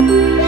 Bye.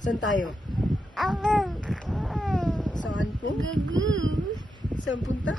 Saan tayo? Saan po? Saan punta?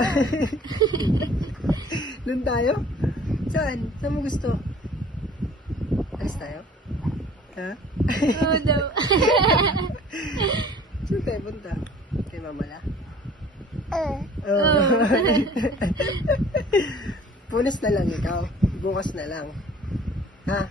Doon tayo? Saan? Saan mo gusto? Alis tayo? Ha? Oo daw. Saan tayo punta? Kay mamala? Oo. Oh. Punas na lang ikaw. Bukas na lang. Ha?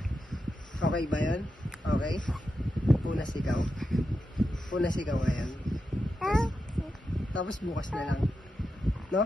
Okay ba yun? Okay? Punas ikaw. Punas ikaw ngayon. Tapos, tapos bukas na lang. No?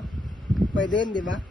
Pwede yun, di ba?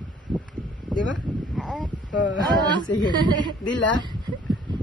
Di ba? Oh, sige. Deal ah.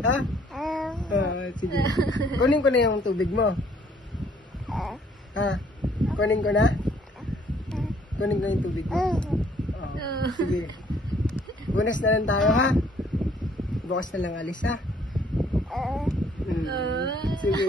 Ha? Oh, sige. Kunin ko na yung tubig mo. Ha? Kunin ko na? Kunin ko yung tubig mo. Oh, sige. Bunas na lang tayo ha. Bukas na lang alis ha. Mm, sige.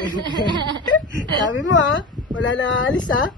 Sabi mo ha. Wala na alis ha.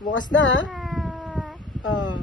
Bukas na ha. Oh.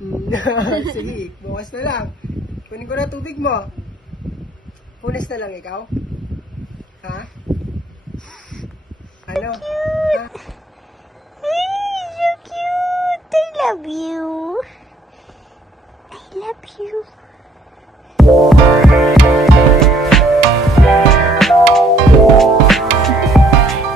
Sige, bukas na lang. Kunin ko na tubig mo. Punas na lang ikaw. Ha? Ano? Ha?